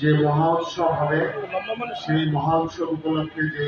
যে মহা উৎসব হবে সেই মহা উৎসব উপলক্ষে যে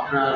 আপনার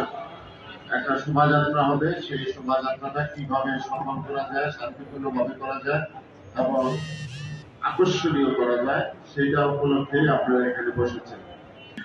একটা শোভাযাত্রা হবে, সেই শোভাযাত্রাটা কীভাবে সম্মান করা যায়, শান্তিপূর্ণভাবে করা যায়, এবং আকর্ষণীয় করা যায়, সেইটা উপলক্ষে আপনারা এখানে বসেছেন।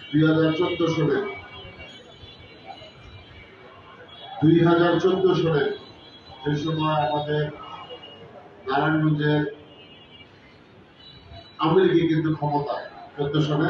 দুই হাজার চোদ্দ সালে দুই হাজার চোদ্দ সালে যে সময় আমাদের নারায়ণগঞ্জের আওয়ামী লীগের কিন্তু ক্ষমতা সালে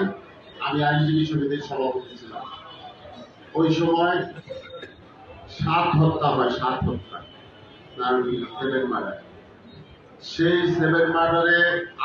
আমি আইনজীবী সমিতির সভাপতি ছিলাম। ওই সময় সাত হত্যা হয়, সাত হত্যা। Seven murder. সেই সেভেন মার্ডারে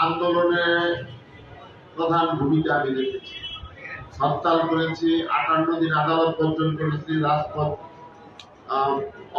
আন্দোলনে প্রধান ভূমিকা আমি রেখেছি। হরতাল করেছি, আটান্ন দিন আদালত বর্জন করেছি, রাজপথ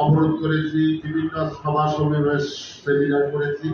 অবরোধ করেছি, বিভিন্ন সভা সমাবেশ সেমিনার করেছি।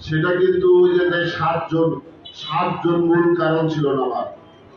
সেটা কিন্তু যে সাতজন সাতজন মূল কারণ ছিল না আমার।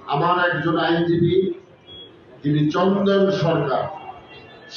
আমার একজন আইনজীবী, যিনি চন্দন সরকার।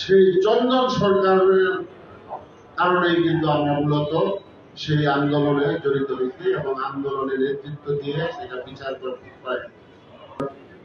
সেই চন্দন সরকারের কারণেই কিন্তু আমরা মূলত সেই আন্দোলনে জড়িত হয়েছি এবং আন্দোলনের নেতৃত্ব দিয়ে সেটা বিচার করতে পারি।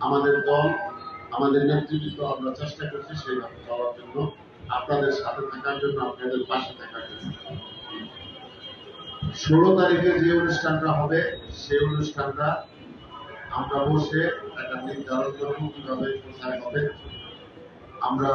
আমাদের দল, আমাদের নেতৃত্ব আমরা চেষ্টা করছি সেইভাবে চলার জন্য। আপনাদের সাথে থাকার জন্য, আপনাদের পাশে থাকার জন্য। ষোলো তারিখে যে অনুষ্ঠানটা হবে, সেই অনুষ্ঠানটা আমরা বসে একটা নির্ধারণ করব কীভাবে কোথায় হবে, আমরা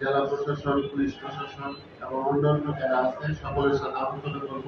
জেলা প্রশাসন, পুলিশ প্রশাসন এবং অন্যান্য যারা আছে, সকলের সাথে আলোচনা করব।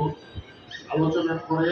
আলোচনা করে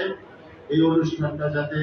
এই অনুষ্ঠানটা যাতে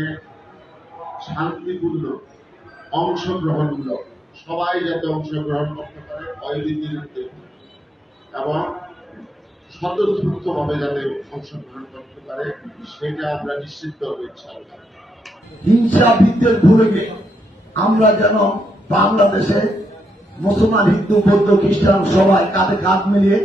শান্তিপূর্ণ, অংশগ্রহণমূলক, সবাই যাতে অংশগ্রহণ করতে পারে মধ্যে এবং স্বতঃস্ফূর্ত ভাবে যাতে অংশগ্রহণ করতে পারে, সেটা আমরা নিশ্চিত করব ইনশাআল্লাহ। হিংসা বিদ্বেষ ভুলে আমরা যেন বাংলাদেশে মুসলমান, হিন্দু, বৌদ্ধ, খ্রিস্টান সবাই কাঁধে কাঁধ মিলিয়ে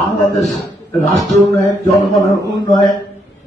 বাংলাদেশ রাষ্ট্র উন্নয়ন, জনগণের উন্নয়ন,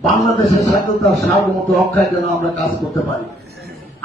বাংলাদেশের স্বাধীনতার সার্বভৌমত রক্ষায় যেন আমরা কাজ করতে পারি।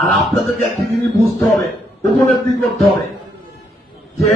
আর আপনাদেরকে একটি জিনিস বুঝতে হবে, উপলব্ধি করতে হবে, যে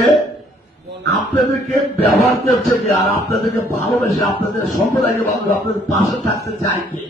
আপনাদেরকে ব্যবহার করছে কে আর আপনাদেরকে ভালোবেসে, আপনাদের সম্প্রদায়কে ভালোবেসে আপনাদের পাশে থাকতে চায় কে?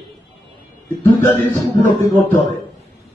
দুইটা জিনিস উপলব্ধি করতে হবে।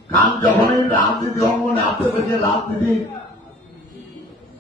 কারণ যখনই রাজনীতি অঙ্গনে আপনাদেরকে রাজনীতি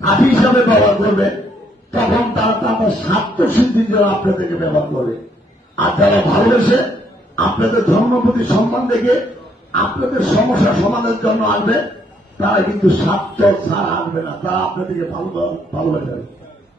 আদি হিসাবে ব্যবহার করবে, তখন তারা তাদের স্বার্থ সিদ্ধির জন্য আপনাদেরকে ব্যবহার করবে। আর যারা ভালোবেসে আপনাদের ধর্মের প্রতি সম্মান দেখে আপনাদের সমস্যা সমাধানের জন্য আসবে তারা কিন্তু স্বার্থ ছাড়া আসবে না তারা আপনাদেরকে ভালো ভালোবাসবে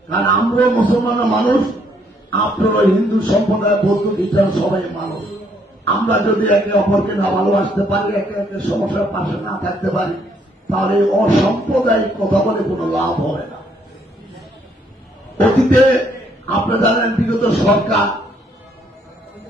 কারণ আমরাও মুসলমানের মানুষ। আপনারা হিন্দু সম্প্রদায় বৌদ্ধ খ্রিস্টান সবাই মানুষ। আমরা যদি একে অপরকে না ভালোবাসতে পারি, একে একে সমস্যার পাশে না থাকতে পারি, তাহলে অসাম্প্রদায়িক কথা বলে কোনো লাভ হবে না। অতীতে আপনারা জানেন, বিগত সরকার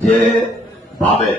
যে ভাবে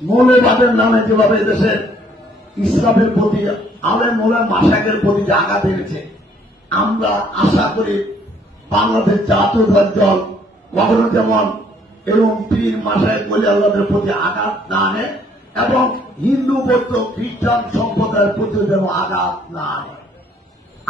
মৌলবাদের নামে যেভাবে দেশের ইসলামের প্রতি, আলেম মোলার মাসাকের প্রতি যে আঘাত এনেছে, আমরা আশা করি বাংলাদেশ জাতীয়তার দল কখনো যেমন এরকম পীর মাসায় বলে আল্লাহদের প্রতি আঘাত না আনে এবং হিন্দু, বৌদ্ধ, খ্রিস্টান সম্প্রদায়ের প্রতি যেন আঘাত না আনে।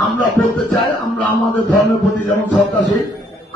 আমরা বলতে চাই, আমরা আমাদের ধর্মের প্রতি যেমন শ্রদ্ধাশীল,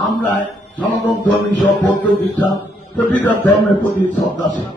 আমরা সনাতন ধর্মী সব বৌদ্ধ, খ্রিস্টান প্রতিটা ধর্মের প্রতি শ্রদ্ধাশীল।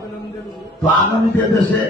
তো আগামীতে দেশে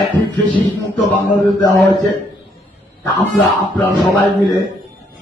একটি কৃষি মুক্ত বাংলাদেশ দেওয়া হয়েছে। আমরা, আপনারা সবাই মিলে,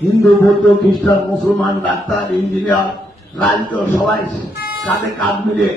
হিন্দু, বৌদ্ধ, খ্রিস্টান, মুসলমান, ডাক্তার, ইঞ্জিনিয়ার, রাজনীতি, সবাই কাঁধে কাঁধ মিলে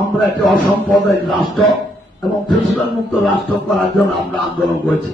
আমরা একটি অসাম্প্রদায়িক রাষ্ট্র এবং ফেসিবাল মুক্ত রাষ্ট্র করার জন্য আমরা আন্দোলন করেছি।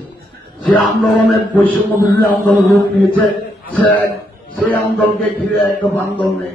সে আন্দোলনের বৈষম্য বিরোধী আন্দোলন রূপ নিয়েছে। সে, সেই আন্দোলনকে ঘিরে একটা আন্দোলনে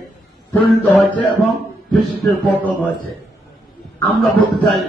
পরিণত হয়েছে এবং ফেসিস্টের পতন হয়েছে। আমরা বলতে চাই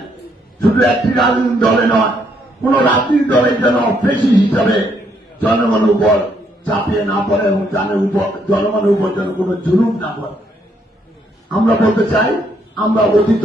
শুধু একটি রাজনৈতিক দলে নয়, কোন রাজনৈতিক দলে যেন ফেসিস হিসাবে জনগণের উপর চাপিয়ে না পড়ে এবং জানের উপর জনগণের উপর যেন কোনো জুলুম না পড়ে আমরা বলতে চাই, আমরা অতীত,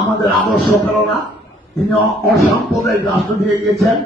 আমাদের আদর্শ প্রেরণা তিনি অসাম্প্রদায়িক রাষ্ট্র দিয়ে গিয়েছেন।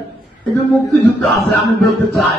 কিন্তু মুক্তিযুদ্ধ আছে, আমি বলতে চাই,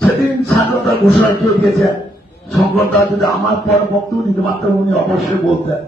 সেদিন স্বাধীনতার ঘোষণা কে দিয়েছেন শঙ্করদা যদি আমার পর বক্তব্য দিতে পারতেন, উনি অবশ্যই বলতেন।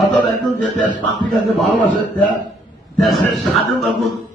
অর্থাৎ একজন যে দেশ মাতৃকাকে ভালোবাসে দেশের স্বাধীনতা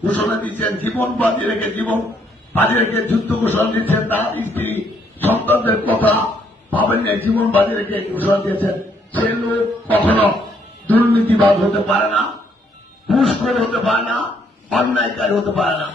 ঘোষণা দিচ্ছেন, জীবন বাজি রেখে জীবন বাজি রেখে যুদ্ধ ঘোষণা দিচ্ছেন, তার স্ত্রী, সন্তানদের কথা পাবেন না জীবন বাজি রেখে ঘোষণা দিয়েছেন। সে লোক কখনো দুর্নীতিবাদ হতে পারে না পুষ্কর হতে পারে না, অন্যায়কারী হতে পারে না।